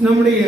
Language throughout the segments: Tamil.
நம்முடைய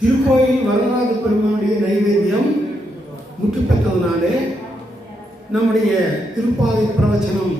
திருக்கோயில் வரலாறு பெருமானுடைய நைவேத்தியம் முற்று பெற்றதனாலே நம்முடைய திருப்பாதை பிரவச்சனம்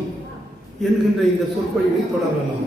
என்கின்ற இந்த சொற்பொழிவை தொடரலாம்.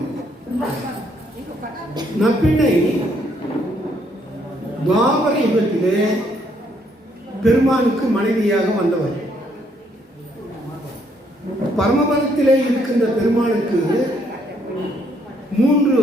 நப்பிண்ணை துவாபர யுகத்திலே பெருமானுக்கு மனைவியாக வந்தவர். பரமபதத்திலே இருக்கின்ற பெருமானுக்கு மூன்று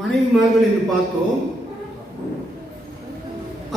மனைவிமார்கள் என்று பார்த்தோம்.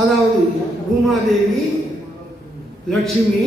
அதாவது பூமாதேவி லட்சுமி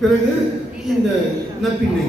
பிறகு இந்த நப்பிண்ணை.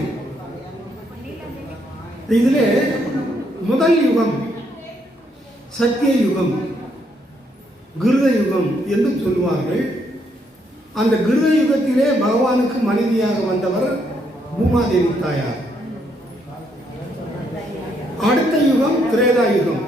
இதில் முதல் யுகம் சத்திய யுகம் கிருத யுகம் என்று சொல்லுவார்கள். அந்த கிருத யுகத்திலே பகவானுக்கு மனைவியாக வந்தவர் பூமாதேவி தாயார் அடுத்த திரேதாயுகம். திரேதாயுகத்திலே யுகம்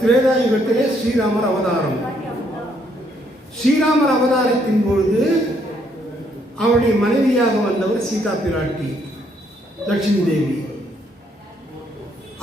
திரேதா யுகத்திலே ஸ்ரீராமர் அவதாரம். ஸ்ரீராமர் அவதாரத்தின் பொழுது அவருடைய மனைவியாக வந்தவர் சீதா பிராட்டி லட்சுமி தேவி.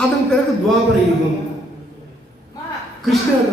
அதன் பிறகு துவாபர யுகம். கிருஷ்ணர்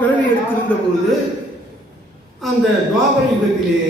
பிறவி எடுத்திருந்த பொழுது அந்த துவாபர யுகத்திலே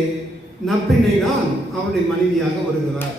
நப்பினை தான் அவருடைய மனைவியாக வருகிறார்.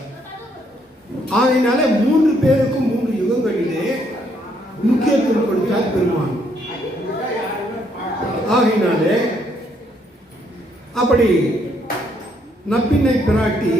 ஆகையினால மூன்று பேருக்கும் மூன்று யுகங்களிலே முக்கியத்துவம் கொடுத்தார் பெருமான். ஆகையினாலே அப்படி நப்பின்னை பிராட்டி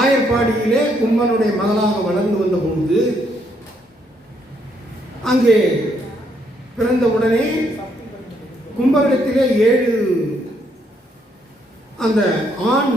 ஆயர்பாடியிலே கும்பனுடைய மகளாக வளர்ந்து வந்த பொழுது அங்கே பிறந்த உடனே கும்பகடத்திலே ஏழு அந்த ஆண்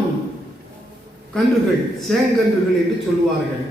கன்றுகள் சேங்கன்றுகள் என்று சொல்லுவார்கள்.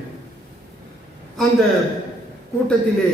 அந்த கூட்டத்திலே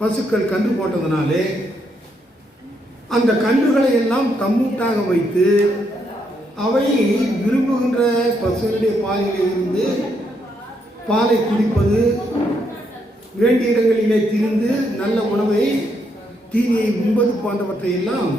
பசுக்கள் கன்று போட்டதனாலே அந்த கன்றுகளை எல்லாம் கம்மூட்டாக வைத்து அவை விரும்புகின்ற பசுகளுடைய பாலிலே இருந்து பாலை குடிப்பது வேண்டிய இடங்களிலே திரிந்து நல்ல உணவை தீனியை உண்பது போன்றவற்றை எல்லாம்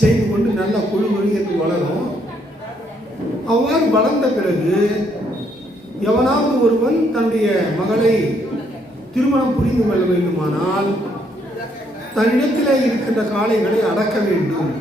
செய்து கொண்டு நல்ல கொழு கொழு என்று வளரும். அவ்வாறு வளர்ந்த பிறகு எவனாவது ஒருவன் தன்னுடைய மகளை திருமணம் புரிந்து கொள்ள வேண்டுமானால் தன்னிடத்தில் இருக்கின்ற காளைகளை அடக்க வேண்டும்.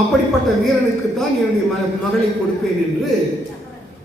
அப்படிப்பட்ட வீரனுக்கு தான் என்னுடைய மகளை கொடுப்பேன் என்று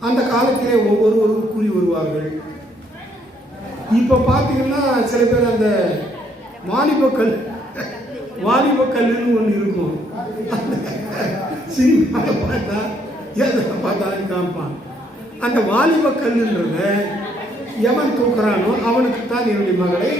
அந்த காலத்திலே ஒவ்வொருவரும் கூறி வருவார்கள். இப்ப பாத்தீங்கன்னா சில பேர் அந்த வாலிப கல் வாலிப கல்லுன்னு ஒன்று இருக்கும். சினிமாவில் பார்த்தா எதை பார்த்தாலும் காமிப்பான். அந்த வாலிப கல்லுன்றத எவன் தூக்குறானோ அவனுக்கு தான் என்னுடைய மகளை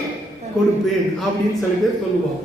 கொடுப்பேன் அப்படின்னு சில பேர் சொல்லுவோம்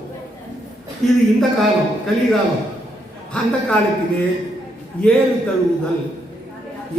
இது இந்த காலம் கலிகாலம். அந்த காலத்திலே ஏறு தழுவுதல்.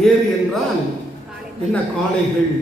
ஏறு என்றால் என்ன காளைகள்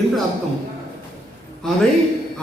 என்று அர்த்தம். அதை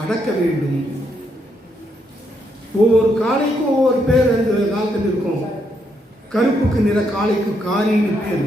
அடக்க வேண்டும். ஒவ்வொரு காளைக்கும் ஒவ்வொரு பேர் அந்த காலத்தில் இருக்கும். கருப்புக்கு நிற காளைக்கு காளின்னு பேர்.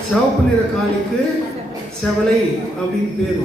சிவப்பு நிற காளைக்கு செவலை அப்படின்னு பேர்.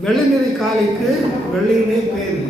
வெள்ளை நிற காளைக்கு வெள்ளையினே பேர்.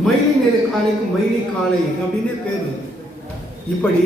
மயிலை நிற காளைக்கு மயிலை காளை அப்படின்னே பேர். இப்படி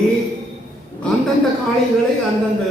அந்தந்த காளைகளை அந்தந்த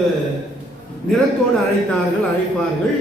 நிறத்தோடு அழைத்தார்கள் அழைப்பார்கள்.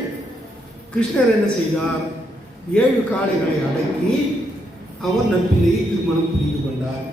கிருஷ்ணர் என்ன செய்தார்? ஏழு காளைகளை அடக்கி அவர் நம்பினையை திருமணம் புரிந்து கொண்டார்.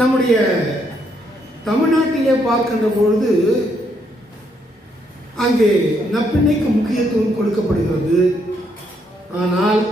நம்முடைய தமிழ்நாட்டிலே பார்க்கின்ற பொழுது அங்கே நப்பிண்ணைக்கு முக்கியத்துவம் கொடுக்கப்படுகிறது. ஆனால்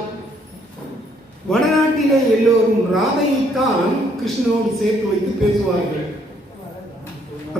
வடநாட்டிலே எல்லோரும் ராதையைத்தான் கிருஷ்ணனோடு சேர்த்து வைத்து பேசுவார்கள்.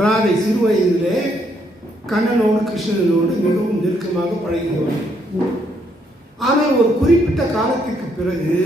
ராதை சிறு வயதிலே கண்ணனோடு கிருஷ்ணனோடு மிகவும் நெருக்கமாக பழகியவர் ஆனால் ஒரு குறிப்பிட்ட காலத்துக்கு பிறகு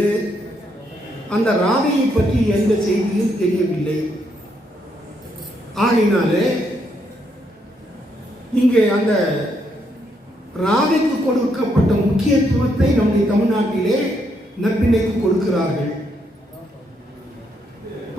அந்த ராதையை பற்றி எந்த செய்தியும் தெரியவில்லை. ஆகையினாலே இங்கே அந்த ராதைக்கு கொடுக்கப்பட்ட முக்கியத்துவத்தை நம்முடைய தமிழ்நாட்டிலே நப்பிண்ணைக்கு கொடுக்கிறார்கள்.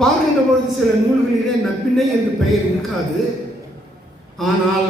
பார்க்கின்ற பொழுது சில நூல்களிலே நப்பிண்ணை என்று பெயர் இருக்காது. ஆனால்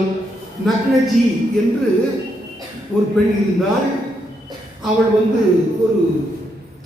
நக்னஜி என்று ஒரு பெண் இருந்தால் அவள் வந்து ஒரு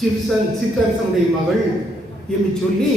சிற்சன் சிற்றரசனுடைய மகள் என்று சொல்லி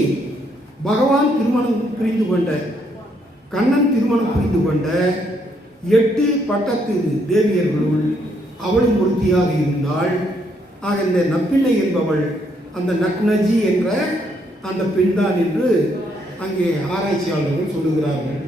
பகவான் திருமணம் புரிந்து கொண்ட கண்ணன் திருமணம் புரிந்து கொண்ட எட்டு பட்டத்து தேவியர்களுள் அவளும் ஒருத்தியாக இருந்தாள். ஆக இந்த நப்பிள்ளை என்பவள் அந்த நக்னஜி என்ற அந்த பெண்தான் என்று அங்கே ஆராய்ச்சியாளர்கள் சொல்லுகிறார்கள்.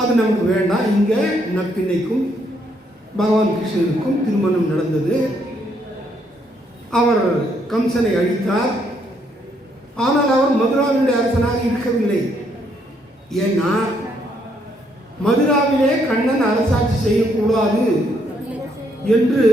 அது நமக்கு வேண்டாம். இங்கே நப்பிண்ணைக்கும் பகவான் கிருஷ்ணனுக்கும் திருமணம் நடந்தது. அவர் கம்சனை அழித்தார். ஆனால் அவர் மதுராவினுடைய அரசனாக இருக்கவில்லை. ஏன்னா மதுராவிலே கண்ணன் அரசாட்சி செய்யக்கூடாது என்று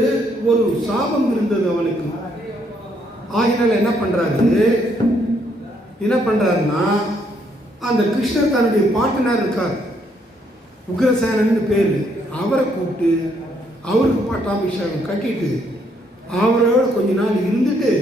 ஒரு சாபம் இருந்தது அவனுக்கு. ஆகினால் என்ன பண்றாரு? என்ன பண்றாருன்னா அந்த கிருஷ்ணர் தன்னுடைய பாட்டனார் இருக்கார். உக்ரசேனன் பேர். அவரை கூப்பிட்டு அவருக்கு பட்டாபிஷேகம் கட்டிட்டு அவரோட கொஞ்ச நாள் இருந்துட்டு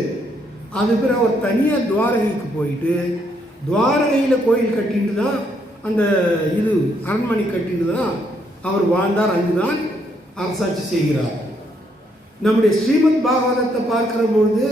அது பிறகு அவர் தனியாக துவாரகைக்கு போயிட்டு துவாரகையில் கோயில் கட்டிட்டு தான் அந்த இது அரண்மனை கட்டிட்டு தான் அவர் வாழ்ந்தார். அங்குதான் அரசாட்சி செய்கிறார். நம்முடைய ஸ்ரீமத் பாகவதத்தை பார்க்கிற பொழுது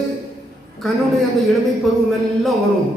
கண்ணுடைய அந்த இளமை பருவம் எல்லாம் வரும்.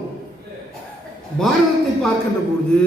பாரதத்தை பார்க்கின்ற பொழுது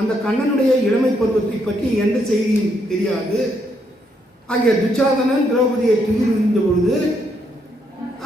அந்த கண்ணனுடைய இளமை பருவத்தை பற்றி எந்த செய்தியும் தெரியாது. அங்கே துச்சாதனன் திரௌபதியை துயில் இருந்த பொழுது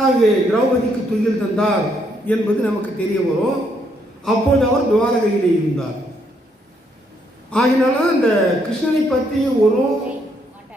அங்கே திரௌபதிக்கு துயில் தந்தார் என்பது நமக்கு தெரிய வரும். அப்போது அவர் துவாரகையிலே இருந்தார். ஆகினால அந்த கிருஷ்ணனை பற்றி ஒரு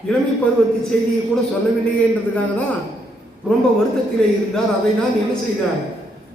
இளமை பருவத்து செய்தியை கூட சொல்லவில்லையேன்றதுக்காக தான் ரொம்ப வருத்தத்திலே இருந்தார். அதை தான் என்ன செய்தார்?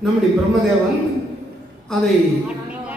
நம்முடைய பிரம்மதேவன் அதை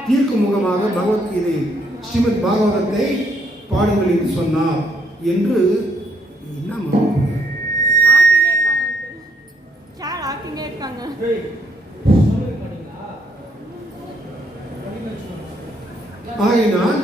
தீர்க்கும் முகமாக பகவத்கீதை ஸ்ரீமத் பாகவதத்தை பாடுங்கள் என்று சொன்னார் என்று என்ன மறந்து? ஆட்டினே இருக்காங்க uncle. சார் ஆட்டினே இருக்காங்க ஆகினால்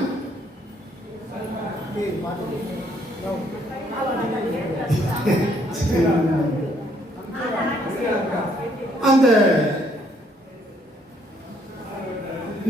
அந்த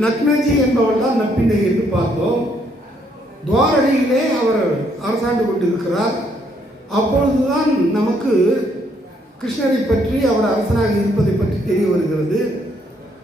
நக்னஜி என்பவள் தான் நப்பிண்ணை என்று பார்த்தோம் துவாரகையிலே அவர் அரசாண்டு கொண்டிருக்கிறார் அப்பொழுதுதான் நமக்கு கிருஷ்ணரை பற்றி அவர் அரசனாக இருப்பதை பற்றி தெரிய வருகிறது.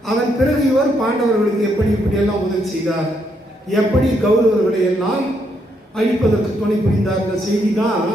அதன் பிறகு இவர் பாண்டவர்களுக்கு எப்படி இப்படியெல்லாம் உதவி செய்தார்? எப்படி கௌரவர்களை எல்லாம் அழிப்பதற்கு துணை புரிந்தார் என்ற செய்தி தான்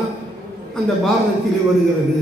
அந்த பாரதத்திலே வருகிறது.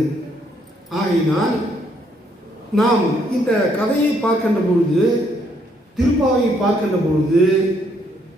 ஆகையினால் நாம் இந்த கதையை பார்க்கின்ற பொழுது திருப்பாவை பார்க்கின்ற பொழுது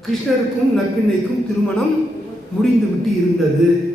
கிருஷ்ணருக்கும் நற்பிண்ணைக்கும் திருமணம் முடிந்துவிட்டு இருந்தது.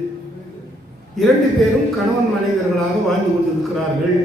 இரண்டு பேரும் கணவன் மனைவர்களாக வாழ்ந்து கொண்டிருக்கிறார்கள்.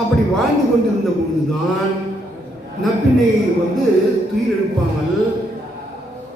அப்படி வாழ்ந்து கொண்டிருந்த பொழுதுதான் நப்பினை வந்து துயில் எழுப்பாமல்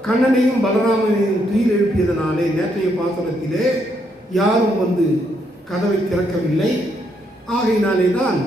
கண்ணனையும் பலராமனையும் துயில் எழுப்பியதனாலே நேற்றைய பாசனத்திலே யாரும் வந்து கதவை திறக்கவில்லை. ஆகையினாலே தான்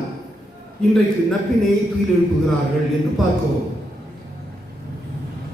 இன்றைக்கு நப்பினை துயில் எழுப்புகிறார்கள் என்று பார்க்கிறோம்.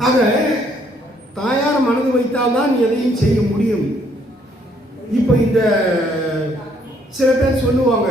ஆக தாயார் மனது வைத்தால்தான் எதையும் செய்ய முடியும். இப்போ இந்த சில பேர் சொல்லுவாங்க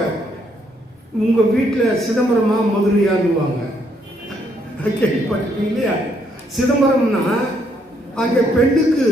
உங்க வீட்டில் சிதம்பரமா மதுரையான்னுவாங்க. கேள்விப்பட்டிருக்கீங்க இல்லையா? சிதம்பரம்னா அங்கே பெண்ணுக்கு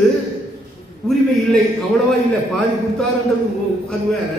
உரிமை இல்லை அவ்வளவா இல்லை பாதி கொடுத்தாருன்றது அது வேற.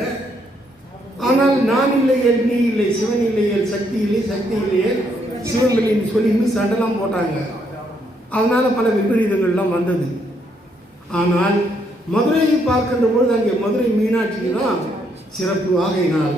ஆனால் நான் இல்லையேல் நீ இல்லை சிவன் இல்லையேல் சக்தி இல்லை சக்தி இல்லையே சிவன் இல்லைன்னு சொல்லி இன்னும் சண்டைலாம் போட்டாங்க. அதனால பல விபரீதங்கள்லாம் வந்தது. ஆனால் மதுரையை பார்க்கின்ற பொழுது அங்கே மதுரை மீனாட்சி தான் சிறப்பு ஆகையினால்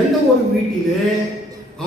எந்த ஒரு வீட்டிலே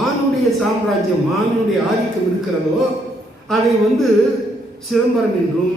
ஆணுடைய சாம்ராஜ்யம் ஆணுடைய ஆதிக்கம் இருக்கிறதோ அதை வந்து சிதம்பரம் என்றும்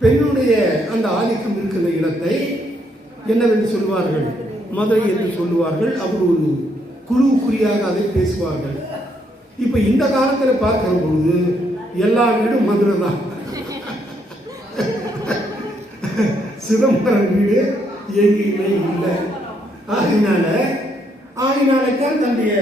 பெண்ணுடைய அந்த ஆதிக்கம் இருக்கிற இடத்தை என்னவென்று சொல்வார்கள் மதுரை என்று சொல்லுவார்கள். அவர் ஒரு குழு அதை பேசுவார்கள். இப்போ இந்த காலத்தில் பார்க்கிற பொழுது எல்லா வீடும் மதுரை தான் சிதம்பரம் வீடு எங்கேயுமே இல்லை. ஆகினால ஆகினால்தான் தன்னுடைய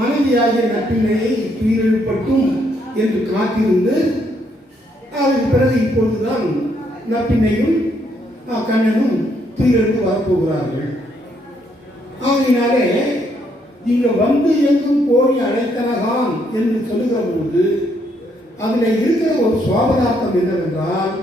மனைவியாகிய நப்பினையை துயிலெழுப்பட்டும் என்று காத்திருந்து அதற்கு பிறகு இப்பொழுதுதான் நப்பினையும் கண்ணனும் துயிலெழுத்து வரப்போகிறார்கள். ஆகினாலே இங்க வந்து எங்கும் போய் அழைத்தனகான் என்று சொல்லுகிற போது அதில் இருக்கிற ஒரு சுவாபதார்த்தம் என்னவென்றால்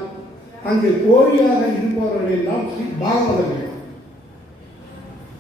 அங்கே கோழியாக இருப்பவர்கள் எல்லாம் ஸ்ரீ பாகவதர்கள்.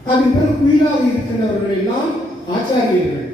அதன் பிறகு குயிலாக இருக்கின்றவர்கள் எல்லாம் ஆச்சாரியர்கள்.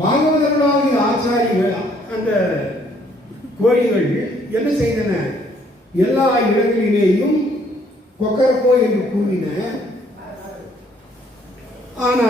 பாகவதர்களாகிய ஆச்சாரியர்கள் அந்த கோயில்கள் என்ன செய்தன? எல்லா இடங்களிலேயும் கொக்கரக்கோ என்று கூறின. ஆனா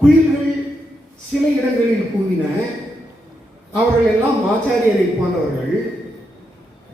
குயில்கள் சில இடங்களில் கூவின அவர்கள் எல்லாம் ஆச்சாரியரை போன்றவர்கள்.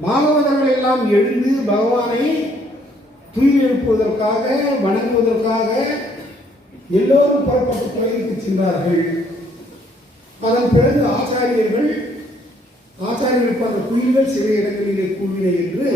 மாணவர்கள் எல்லாம் எழுந்து பகவானை துயில் எழுப்புவதற்காக வணங்குவதற்காக எல்லோரும் புறப்பட்டு தொலைவிற்கு சென்றார்கள். அதன் பிறகு ஆச்சாரியர்கள் ஆச்சாரியர்கள் பல குயில்கள் சில இடங்களிலே கூவின என்று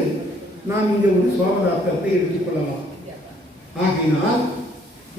நாம் இந்த ஒரு சோகதார்த்தத்தை எடுத்துக்கொள்ளலாம் ஆகினால்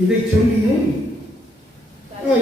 இதை சொல்லியும்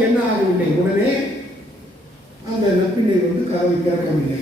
என்ன ஆகவில்லை? உடனே அந்த நப்பினை வந்து கதவை திறக்கவில்லை.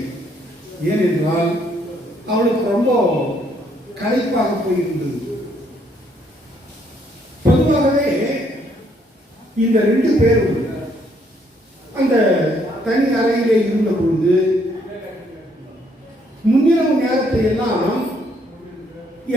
ஏனென்றால் அவளுக்கு ரொம்ப களைப்பாக போயிருந்தது. பொதுவாகவே இந்த ரெண்டு பேரும் அந்த தனி அறையிலே இருந்த பொழுது முன்னிரவு நேரத்தை எல்லாம்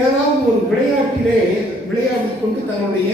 ஏதாவது ஒரு விளையாட்டிலே விளையாடி கொண்டு தன்னுடைய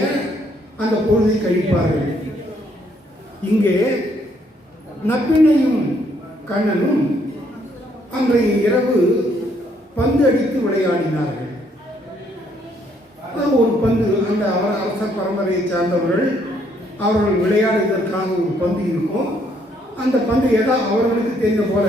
அந்த பொழுதை கழிப்பார்கள். இங்கே நப்பினையும் கண்ணனும் அன்றைய இரவு பந்து அடித்து விளையாடினார்கள். அதான் ஒரு பந்து அந்த அவர் அரச பரம்பரையை சார்ந்தவர்கள் அவர்கள் விளையாடுவதற்காக ஒரு பந்து இருக்கும். அந்த பந்து ஏதோ அவர்களுக்கு தெரிந்த போல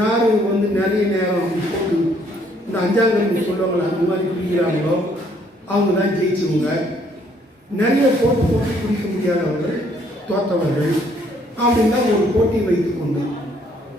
யார் வந்து நிறைய நேரம் போட்டு இந்த அஞ்சாங்கல் சொல்லுவாங்களே அந்த மாதிரி பிடிக்கிறாங்களோ அவங்க தான் ஜெயிச்சவங்க. நிறைய போட்டு போட்டு பிடிக்க முடியாதவர்கள் தோத்தவர்கள். அப்படின்னு தான் ஒரு போட்டி வைத்துக்கொண்டு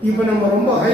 இப்போ நம்ம ரொம்ப ஹை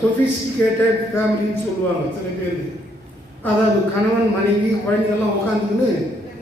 சொஃபிஸ்டிகேட்டட் ஃபேமிலின்னு சொல்லுவாங்க சில பேர். அதாவது கணவன் மனைவி குழந்தைங்கள்லாம் உட்காந்துக்கின்னு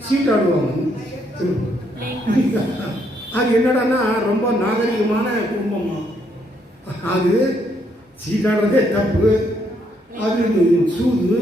சீட்டாடுவாங்க அது என்னடான்னா ரொம்ப நாகரிகமான குடும்பமா அது சீட்டாடுறதே தப்பு. அது சூது.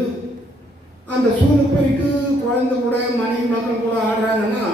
அந்த சூது போயிட்டு குழந்தை கூட மனைவி மக்கள் கூட ஆடுறாங்கன்னா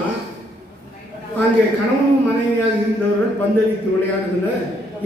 அங்கே கணவன் மனைவியாக இருந்தவர்கள் பந்தடித்து விளையாடுறதுல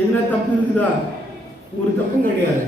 என்ன தப்பு இருக்குதா? ஒரு தப்பும் கிடையாது.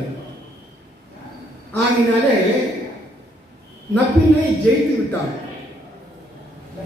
ஆகினாலே நப்பினை ஜெயித்து விட்டாள்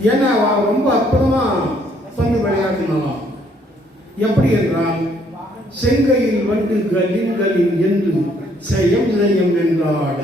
ஏன்னா ரொம்ப அற்புதமா பந்து விளையாடினாலாம் எப்படி என்றால் செங்கையில் வந்து கலின் கலின் என்று செயம் செய்யம் என்றாட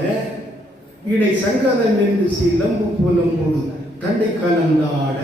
இடை சங்கதம் என்று சிலம்பு புலம்போடு கண்டை கலந்தாட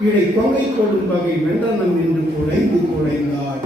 இடை கொங்கை கொடும் வகை வெண்டனம் என்று குறைந்து குழைந்தாட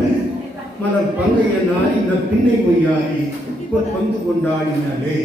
மலர் பங்கையனால் இந்த பின்னை மொய்யாரி இப்போ பந்து கொண்டாடினலே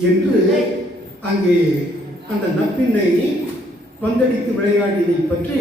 என்று அங்கே அந்த நப்பின்னை பந்தடித்து விளையாடியதை பற்றி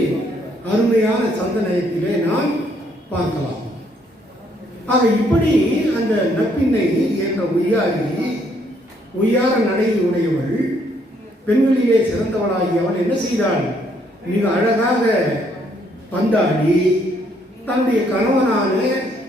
அருமையான சந்தனத்திலே நாம் பார்க்கலாம். ஆக இப்படி அந்த நப்பின்னை என்ற உய்யாரி உய்யார நடையை உடையவள் பெண்களிலே சிறந்தவளாகி அவள் என்ன செய்தாள்? மிக அழகாக பந்தாடி தன்னுடைய கணவனான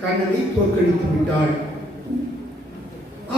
கண்ணனை தோற்கடித்து விட்டாள்.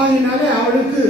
ஆகினாலே அவளுக்கு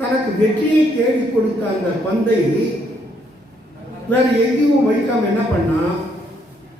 தனக்கு வெற்றியை தேடி கொடுத்த அந்த பந்தை வேற எங்கேயும் வைக்காம என்ன பண்ணா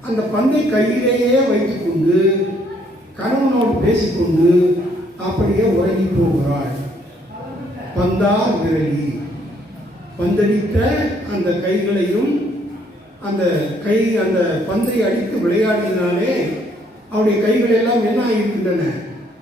அந்த பந்தை கையிலேயே வைத்துக்கொண்டு கணவனோடு பேசிக்கொண்டு அப்படியே உறங்கி போகிறாள். பந்தா விரலி. பந்தடித்த அந்த கைகளையும் அந்த கை அந்த பந்தை அடித்து விளையாடினாலே அவருடைய கைகள் எல்லாம் என்ன ஆகியிருக்கின்றன?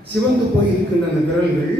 சிவந்து போயிருக்கின்றன விரல்கள்.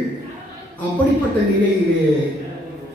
அப்படிப்பட்ட நிலையிலே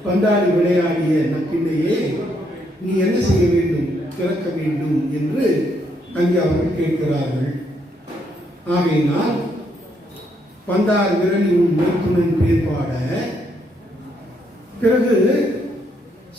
பந்தாடி விளையாடிய நக்கிண்டையே நீ என்ன செய்ய வேண்டும்? திறக்க வேண்டும்? என்று அங்கே அவர்கள் கேட்கிறார்கள். ஆகையினால் பந்தார் விரலின் மைத்துனன் பேர்பாட பிறகு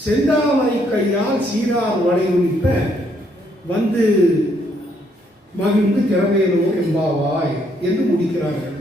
செந்தாமரை கையால் சீரார் வடையொழிப்ப வந்து மகிழ்ந்து திறமையிலோ எம்பாவாய் என்று முடிக்கிறார்கள்.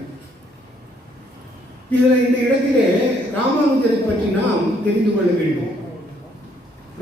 இதில் இந்த இடத்திலே ராமானுஜரை பற்றி நாம் தெரிந்து கொள்ள வேண்டும்.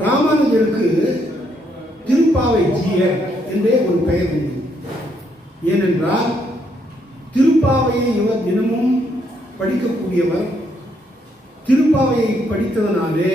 ராமானுஜருக்கு திருப்பாவை ஜீயர் என்றே ஒரு பெயர் உண்டு. ஏனென்றால் திருப்பாவையை இவர் தினமும் படிக்கக்கூடியவர். திருப்பாவையை படித்ததனாலே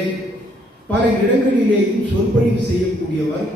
பல இடங்களிலேயும் சொற்பொழிவு செய்யக்கூடியவர்.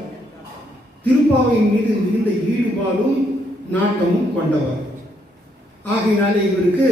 திருப்பாவையின் மீது மிகுந்த ஈடுபாடும் நாட்டமும் கொண்டவர். ஆகையினாலே இவருக்கு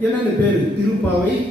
என்னென்ன பேர்? திருப்பாவை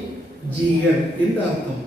ஜீயர் என்று அர்த்தம்.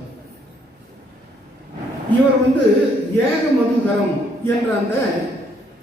இவர் வந்து ஏக மதுகரம் என்ற அந்த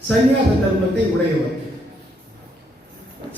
சந்நியாச தர்மத்தை உடையவர்.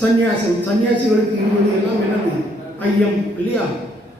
சந்நியாசம் சன்னியாசிகளுக்கு இருவது எல்லாம் என்னது? ஐயம் இல்லையா?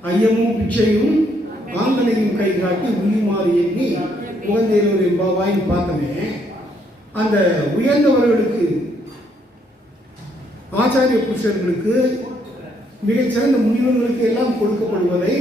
ஐயமும் பிச்சையும் ஆந்தனையும் கை காட்டி உயுமாறு எண்ணி உகந்தேருவரை வாயின் பார்த்தமே. அந்த உயர்ந்தவர்களுக்கு ஆச்சாரிய புருஷர்களுக்கு மிகச்சிறந்த முனிவர்களுக்கு எல்லாம் கொடுக்கப்படுவதை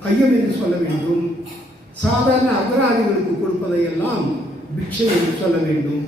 ஐயம் என்று சொல்ல வேண்டும். சாதாரண அகராதிகளுக்கு கொடுப்பதை எல்லாம் பிக்ஷை என்று சொல்ல வேண்டும்.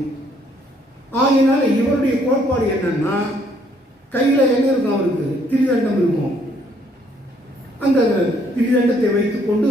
ஆகினால இவருடைய கோட்பாடு என்னன்னா கையில் என்ன இருக்கும் அவருக்கு? திரிதண்டம் இருக்கும். அந்த திரிதண்டத்தை வைத்துக்கொண்டு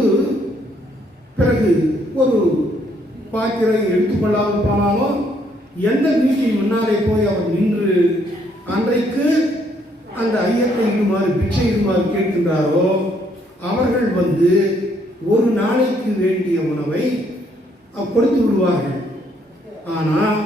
பிறகு ஒரு பாத்திரை எடுத்துக்கொள்ளாமல் போனாலும் எந்த வீட்டின் முன்னாலே போய் அவர் நின்று அன்றைக்கு அந்த ஐயத்தை இருமாறு பிச்சை இருமாறு கேட்கின்றாரோ அவர்கள் வந்து ஒரு நாளைக்கு வேண்டிய உணவை கொடுத்து விடுவார்கள். ஆனால்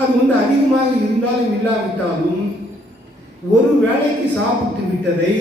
அது வந்து அதிகமாக இருந்தாலும் இல்லாவிட்டாலும் ஒரு வேளைக்கு சாப்பிட்டு விட்டதை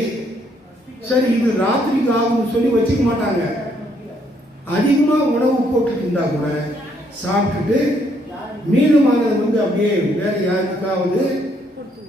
சரி இது ராத்திரிக்கு ஆகும்னு சொல்லி வச்சுக்க மாட்டாங்க. அதிகமாக உணவு போட்டுட்டு கூட சாப்பிட்டுட்டு மீதமானது வந்து அப்படியே வேற யாருக்காவது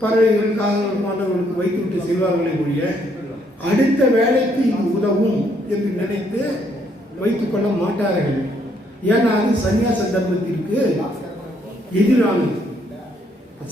பறவைகள் காகங்கள் போன்றவர்களுக்கு வைத்து விட்டு செல்வார்களே ஒழிய அடுத்த வேலைக்கு இது உதவும் என்று நினைத்து வைத்துக் கொள்ள மாட்டார்கள். ஏன்னா அது சன்னியாச தர்மத்திற்கு எதிரானது.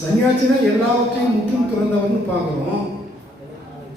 சன்னியாசினா எல்லாவற்றையும் முற்றும் திறந்தவன்னு பார்க்குறோம்.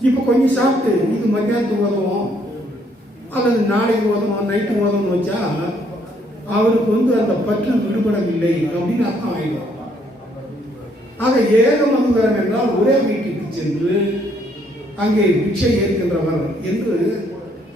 இப்போ கொஞ்சம் சாப்பிட்டு இது மத்தியானத்துக்கு உதவும் அல்லது நாளைக்கு ஓதணும் நைட்டு ஓதணும்னு வச்சா அவருக்கு வந்து அந்த பற்று விடுபடவில்லை அப்படின்னு அர்த்தம் ஆயிடும். ஆக ஏக மதுகரம் என்றால் ஒரே வீட்டுக்கு சென்று அங்கே பிச்சை ஏற்கின்றவர் என்று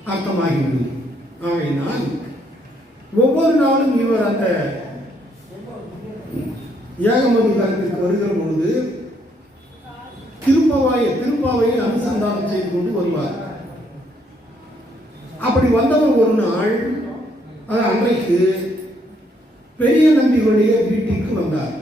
அர்த்தமாகிவிடும் ஆகையினால் ஒவ்வொரு நாளும் இவர் அந்த ஏகமதுகரத்திற்கு வருகிற பொழுது திருப்பவாய திருப்பாவையை அனுசந்தானம் செய்து கொண்டு வருவார். அப்படி வந்தவர் ஒரு நாள் அது அன்றைக்கு பெரிய நம்பிகளுடைய வீட்டிற்கு வந்தார்.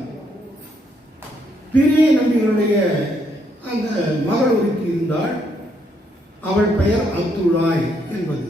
பெரிய நம்பிகளுடைய அந்த மகள் ஒருத்தி இருந்தால் அவள் பெயர் அத்துழாய் என்பது.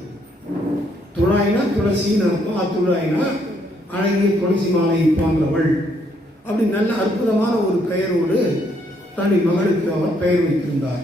துழாய்னா துளசின்னு அர்த்தம். அத்துழாய்னா அழகிய துளசி மாலை போன்றவள். அப்படி நல்ல அற்புதமான ஒரு பெயரோடு தன்னை மகளுக்கு அவர் பெயர் வைத்திருந்தார்.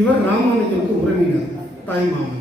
இவர் ராமானுஜருக்கு உறவினர் தாய் மாமன்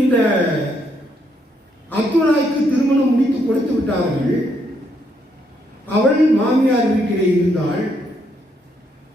இந்த அத்துராய்க்கு திருமணம் முடித்து கொடுத்து விட்டார்கள். அவள் மாமியார் வீட்டிலே இருந்தாள்.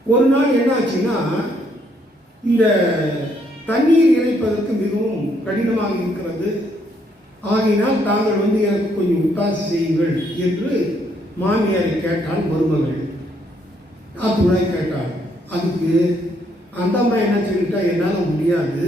ஒரு நாள் என்னாச்சுன்னா இந்த தண்ணீர் இணைப்பதற்கு மிகவும் கடினமாக இருக்கிறது. ஆகையினால் தாங்கள் வந்து எனக்கு கொஞ்சம் உத்தாசி செய்யுங்கள் என்று மாமியாரை கேட்டால் மருமகள். அத்துணாய் கேட்டாள். அதுக்கு அந்த அம்மா என்ன சொல்லிட்டா? என்னால் முடியாது.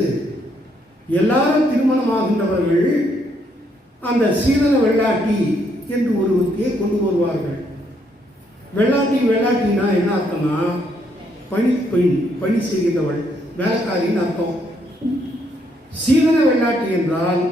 எல்லாரும் திருமணமாகின்றவர்கள் அந்த சீதன வெள்ளாட்டி என்று ஒருவருக்கே கொண்டு வருவார்கள். வெள்ளாட்டி வெள்ளாட்டினா என்ன அர்த்தம்னா பணி பெண் பணி செய்கின்றவள் வேலைக்காரின்னு அர்த்தம். சீதன வெள்ளாட்டி என்றால்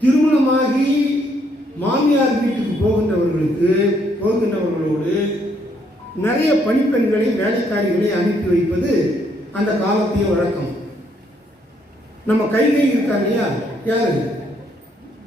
திருமணமாகி மாமியார் வீட்டுக்கு போகின்றவர்களுக்கு போகின்றவர்களோடு நிறைய பணிப்பெண்களை வேலைக்காரிகளை அனுப்பி வைப்பது அந்த காலத்திய வழக்கம். நம்ம கைகை இருக்கா இல்லையா யாரு?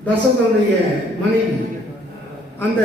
தசரதனுடைய மனைவி. அந்த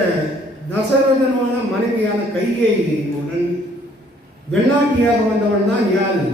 தசரதனான மனைவியான கைகேயுடன் வெள்ளாட்டியாக வந்தவன் தான் யாரு?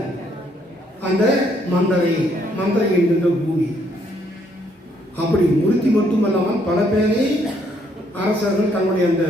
அந்த மந்தரை மந்தரை என்கின்ற பூமி. அப்படி முருத்தி மட்டுமல்லாமல் பல பேரை அரசர்கள் தங்களுடைய அந்த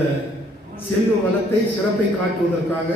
செல்வ வளத்தை சிறப்பை காட்டுவதற்காக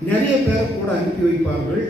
நிறைய பேரை கூட அனுப்பி வைப்பார்கள்.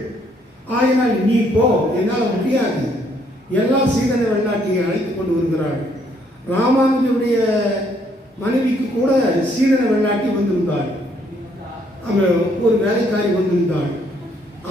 ஆயினால் நீ போ என்னால் முடியாது. எல்லா சீதன வெள்ளாட்டியை அழைத்து கொண்டு வருகிறாள் ராமானுஜனுடைய மனைவிக்கு கூட சீதன வெள்ளாட்டி வந்திருந்தாள். அவள் ஒரு வேலைக்காரி வந்திருந்தாள்.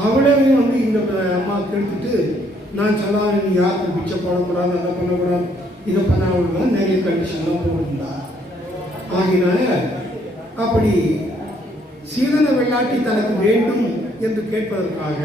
அவளையும் வந்து இந்த அம்மா கெடுத்துட்டு நான் சொல்லாத நீ யாருக்கும் பிச்சை போடக்கூடாது அதை பண்ணக்கூடாது. இதை பண்ணாமல் நிறைய கண்டிஷன்லாம் போட்டிருந்தார் ஆகினால அப்படி சீதன வெள்ளாட்டி தனக்கு வேண்டும் என்று கேட்பதற்காக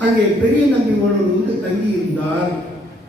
அங்கே பெரிய நம்பிகளோடு வந்து தங்கி இருந்தார்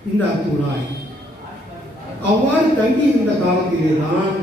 இந்த அத்துணாய் அவ்வாறு தங்கி இருந்த காலத்திலே தான்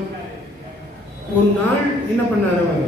ஒரு நாள் என்ன பண்ணார் அவர்?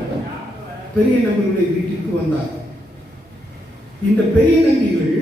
பெரிய நம்பியுடைய வீட்டிற்கு வந்தார். இந்த பெரிய நம்பிகள்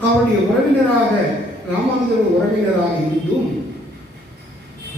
அவருடைய உறவினராக ராமானுஜர் உறவினராக இருந்தும்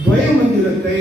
துவயமந்திரத்தை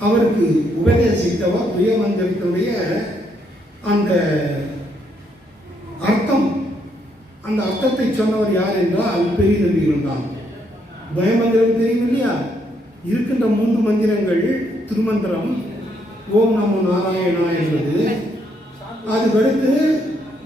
அவருக்கு உபதேசித்தவர். துயமந்திரத்துடைய அந்த அர்த்தம் அந்த அர்த்தத்தை சொன்னவர் யார் என்றால் பெரிய நபிகள் தான். பயமந்திரம் தெரியும் இல்லையா இருக்கின்ற மூன்று மந்திரங்கள் திருமந்திரம் ஓம் நமோ நாராயணா என்பது. அதுக்கடுத்து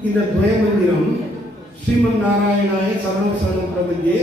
இந்த துவயமந்திரம் ஸ்ரீமன் நாராயணாய சரணம் பிரபஞ்சே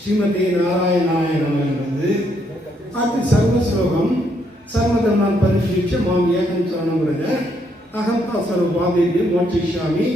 ஸ்ரீமதே நாராயணாய நம என்பது. அது சர்வ ஸ்லோகம் சர்வதர்மான் பரிசீட்ச மாம் ஏகம் சரணங்கிறத அகந்தா சர்வ பாதேவி மோட்சிஷாமி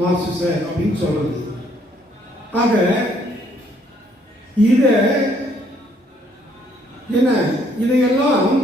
மாசுச அப்படின்னு சொல்றது. ஆக இதை என்ன இதையெல்லாம்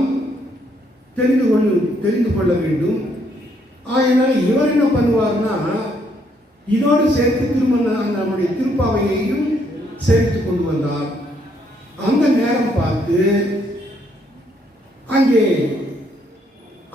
தெரிந்து கொண்டு தெரிந்து கொள்ள வேண்டும். ஆகையினால இவர் என்ன பண்ணுவார்னா இதோடு சேர்த்து திருமண நம்முடைய திருப்பாவையையும் சேர்த்து கொண்டு வந்தார். அந்த நேரம் பார்த்து அங்கே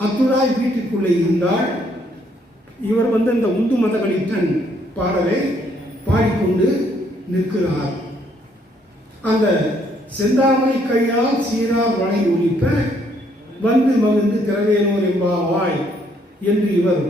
அத்துராய் வீட்டுக்குள்ளே இருந்தால் இவர் வந்து அந்த உந்து மதகளித்தன் பாடலை பாடிக்கொண்டு நிற்கிறார். அந்த செந்தாமரை கையால் சீரார் வளை ஒழிப்ப வந்து மகிழ்ந்து திரவேனோர் என்பாவாய் என்று இவர்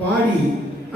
பாடி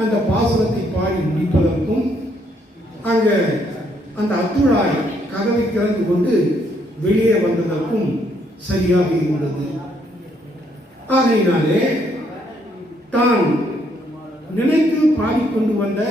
அந்த பாசுரத்தை பாடி முடிப்பதற்கும் அங்க அந்த அத்துழாய் கதவை திறந்து கொண்டு வெளியே வந்ததற்கும் சரியாக இருந்தது. ஆகையினாலே தான் நினைத்து பாடிக்கொண்டு வந்த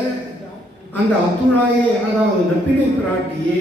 அந்த அத்துழாயை அதாவது நப்பினை பிராட்டியே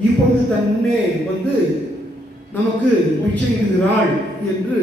இப்பொழுது தன் முன்னே வந்து நமக்கு பிச்சையிடுகிறாள் என்று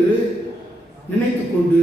நினைத்து கொண்டு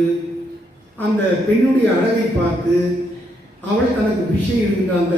அந்த பெண்ணுடைய அழகை பார்த்து அவள் தனக்கு விஷயம் இருந்த அந்த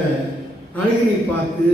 அழகினை பார்த்து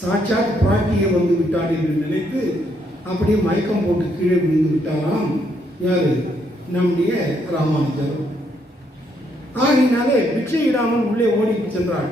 சாட்சாத் பிராட்டியை வந்து விட்டாள் என்று நினைத்து அப்படியே மயக்கம் போட்டு கீழே விழுந்து விட்டாராம் யாரு? நம்முடைய ராமானுஜர். ஆகினாலே பிச்சை இடாமல் உள்ளே ஓடி சென்றாள்.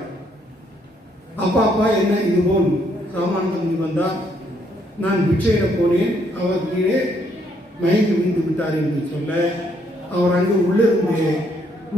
அப்பா அப்பா என்ன இதுபோல் ராமானுஜன் வந்தார். நான் பிச்சையிட போனேன். அவர் கீழே மயங்கி விழுந்து விட்டார் என்று சொல்ல அவர் அங்கு உள்ளிருந்து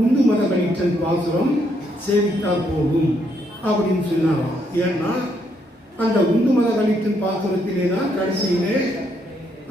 உந்து மத கணிச்சன் பாசுரம் சேவித்தால் போகும் அப்படின்னு சொன்னாராம். ஏன்னா அந்த உந்து மத கணித்தன் பாசுரத்திலே தான் கடைசியிலே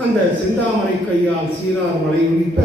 அந்த செந்தாமரை கையால் சீரார் மலை ஒழிப்ப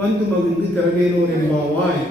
வந்து மகிழ்ந்து திறவேனோர் என்பாவாய்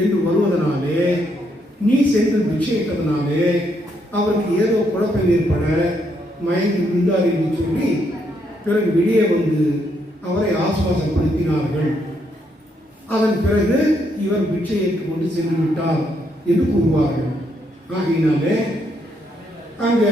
என்று வருவதனாலே நீ சென்று பிச்சையிட்டதனாலே அவருக்கு ஏதோ குழப்பம் ஏற்பட மயங்கி விழுந்தார் என்று சொல்லி பிறகு வெளியே வந்து அவரை ஆசுவாசப்படுத்தினார்கள். அதன் பிறகு இவர் பிச்சை ஏற்றுக்கொண்டு சென்று விட்டார் என்று கூறுவார்கள். ஆகையினாலே அங்க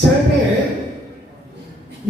சில பேர்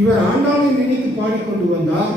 இவர் ஆண்டாளை நினைத்து பாடிக்கொண்டு வந்தார்.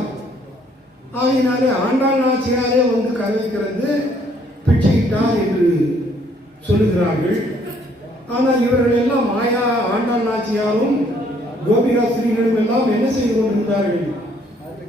ஆகையினாலே ஆண்டாள் ஆட்சியாரே வந்து கதவை திறந்து பிச்சையிட்டார் என்று சொல்லுகிறார்கள். ஆனால் இவர்கள் எல்லாம் மாயா ஆண்டாள் நாச்சியாரும் கோபிகா ஸ்ரீகளும் எல்லாம் என்ன செய்து கொண்டிருந்தார்கள்?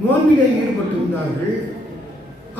நோன்பிலே ஈடுபட்டிருந்தார்கள்.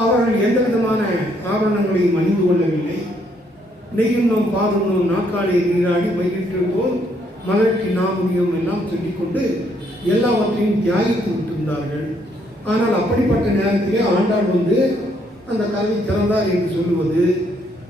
அவர்கள் எந்த விதமான ஆபரணங்களையும் அணிந்து கொள்ளவில்லை. நெய்யுண்ணம் பாதுண்ணோம் நாக்காலே நீராடி மகிழ்ச்சியோம் மலர்ச்சி நாமுடியும் எல்லாம் சொல்லிக்கொண்டு எல்லாவற்றையும் தியாகித்து விட்டிருந்தார்கள். ஆனால் அப்படிப்பட்ட நேரத்திலே ஆண்டாள் வந்து அந்த கதை திறந்தார் என்று சொல்லுவது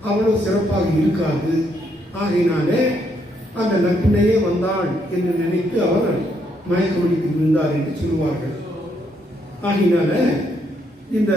அவ்வளோ சிறப்பாக இருக்காது. ஆகையினாலே அந்த நட்பினையே வந்தாள் என்று நினைத்து அவர் மயக்கமடித்து விழுந்தார் என்று சொல்லுவார்கள். ஆகையினால இந்த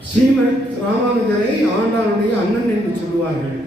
ஸ்ரீமத் ராமானுஜரை ஆண்டாளுடைய அண்ணன் என்று சொல்லுவார்கள்.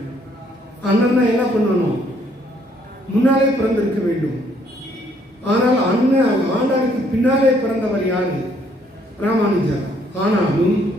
அண்ணன்னா என்ன பண்ணணும்? முன்னாலே பிறந்திருக்க வேண்டும். ஆனால் அண்ணன் ஆண்டாளுக்கு பின்னாலே பிறந்தவர் யாரு? ராமானுஜர். ஆனாலும்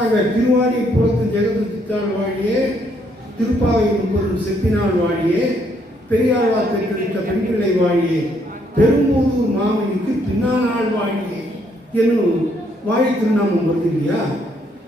அங்க திருவாடி புறத்து ஜெகதத்தாள் வாழியே திருப்பாவை முப்பது செப்பினாள் வாழியே பெரியாழ்வார் பெற்றெடுத்த பெண்பிள்ளை வாழியே பெரும்பூதூர் மாமனிக்கு பின்னானாள் வாழியே என்னும் வாழி திருநாமம் வருது இல்லையா?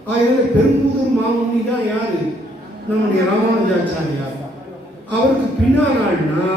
அதனால பெரும்பூதூர் மாமுனி தான் யாரு? நம்முடைய ராமானுஜாச்சாரியார். அவருக்கு பின்னானாள்னா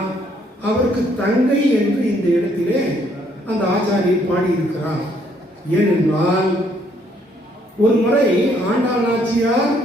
அவருக்கு தங்கை என்று இந்த இடத்திலே அந்த ஆச்சாரியர் பாடியிருக்கிறார். ஏனென்றால் ஒரு முறை ஆண்டாள் நாச்சியார்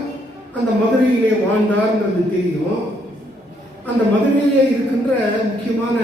அந்த மதுரையிலே வாழ்ந்தார்ன்றது தெரியும். அந்த மதுரையிலே இருக்கின்ற முக்கியமான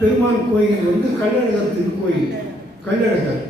பெருமான் கோயில் வந்து கள்ளழகர் திருக்கோயில் கள்ளழகர்.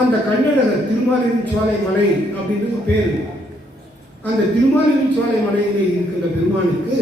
அந்த கள்ளழகர் திருமாலின் சோலை மலை அப்படின்றது பேர். அந்த திருமாலின் சோலை மலையிலே இருக்கின்ற பெருமானுக்கு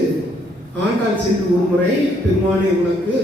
ஆண்டாள் சென்று ஒரு முறை பெருமானே உனக்கு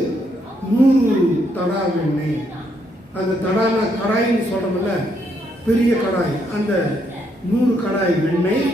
நூறு தடா வெண்ணெய். அந்த தடான கடாயின்னு சொல்கிறோம்ல பெரிய கடாய். அந்த நூறு கடாய் வெண்ணெய்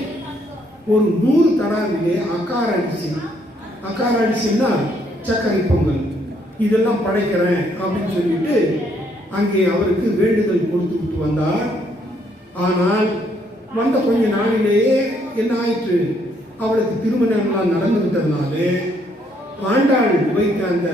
ஒரு நூறு தடாவிலே அக்கார அரிசி. அக்கார அரிசின்னா சர்க்கரை பொங்கல். இதெல்லாம் படைக்கிறேன் அப்படின்னு சொல்லிட்டு அங்கே அவருக்கு வேண்டுதல் கொடுத்து விட்டு வந்தார். ஆனால் வந்த கொஞ்ச நாளிலேயே என்ன ஆயிற்று? அவளுக்கு திருமணம்லாம் நடந்து விட்டதுனாலே ஆண்டாள் வைத்த அந்த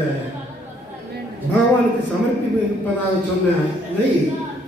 பகவானுக்கு சமர்ப்பிப்பதாக சொன்ன இதை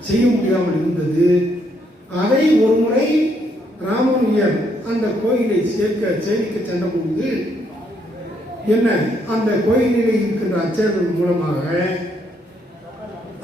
செய்ய முடியாமல் இருந்தது. அதை ஒரு முறை ராமனுயர் அந்த கோயிலை சேர்க்க சேவிக்க சென்ற பொழுது என்ன அந்த கோயிலிலே இருக்கின்ற அச்சர்கள் மூலமாக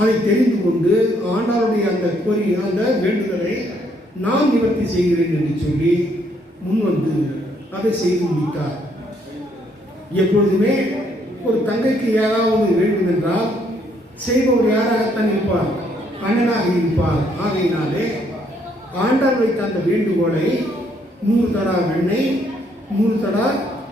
அதை தெரிந்து கொண்டு ஆண்டாளுடைய அந்த கோரி அந்த வேண்டுதலை நான் நிவர்த்தி செய்கிறேன் என்று சொல்லி முன்வந்து அதை செய்து முடித்தார். எப்பொழுதுமே ஒரு தங்கைக்கு ஏதாவது வேண்டும் என்றால் செய்பவர் யாராகத்தான் இருப்பார்? அண்ணனாக இருப்பார் ஆகையினாலே ஆண்டாள் வைத்த அந்த வேண்டுகோளை நூறு தடா வெண்ணெய் நூறு தடா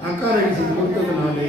அக்கார அடிச்சு கொடுத்ததனாலே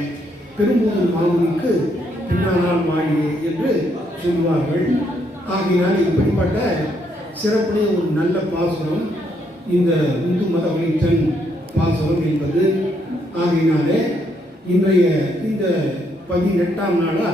பெரும்பூதூர் மாமுனிக்கு பின்னானால் மாளிகை என்று சொல்வார்கள். ஆகையினாலே இப்படிப்பட்ட சிறப்புடைய ஒரு நல்ல பாசுரம் இந்த இந்து மத வழித்தன் பாசுரம் என்பது. ஆகையினாலே இன்றைய இந்த பதினெட்டாம் நாளா?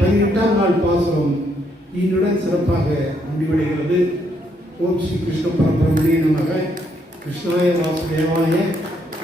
பதினெட்டாம் நாள் பாசுரம். இன்றுடன் சிறப்பாக முடிவடைகிறது. ஓம் ஸ்ரீ கிருஷ்ண பரபிரமணிய நமக. கிருஷ்ணாய வாசுதேவாய.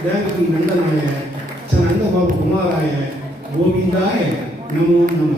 தேவகி நந்தனாய ச குமாராய கோவிந்தாய நமோ நம.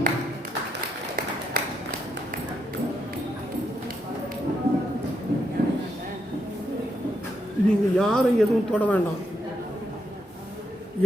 நீங்கள் யாரும் எதுவும் தொட வேண்டாம்.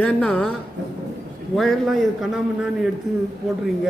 ஏன்னா ஒயர்லாம் இது கண்ணாமண்ணான்னு எடுத்து போடுறீங்க.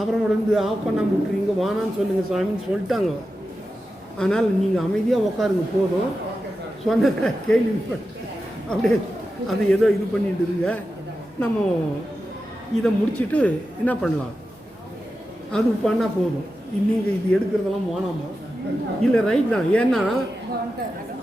அப்புறம் உடந்து ஆஃப் பண்ணாமல் விட்டுறீங்க வானான்னு சொல்லுங்கள் சாமின்னு சொல்லிட்டாங்க. அதனால் நீங்கள் அமைதியாக உட்காருங்க போதும். சொன்ன கேள்வி அப்படியே அதை ஏதோ இது பண்ணிட்டு இருங்க நம்ம இதை முடிச்சுட்டு என்ன பண்ணலாம்? அது பண்ணால் போதும். நீங்கள் இது எடுக்கிறதெல்லாம் வேணாமா இல்லை ரைட் தான். ஏன்னா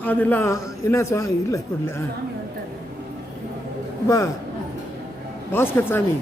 அதெல்லாம் என்ன சொ இல்லை இல்லை பா பாஸ்கர் சாமி.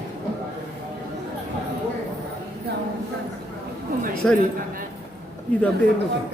சரி இது அப்படியே இருக்கட்டும்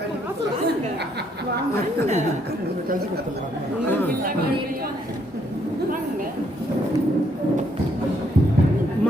கழிச்சு கொடுத்துடலாம்.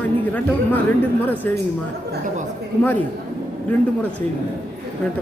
இன்னைக்கு ரெட்டை அம்மா ரெண்டு முறை செய்வீங்கம்மா. குமாரி ரெண்டு முறை செய்வீங்க. ரெட்டை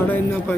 அட என்னப்பா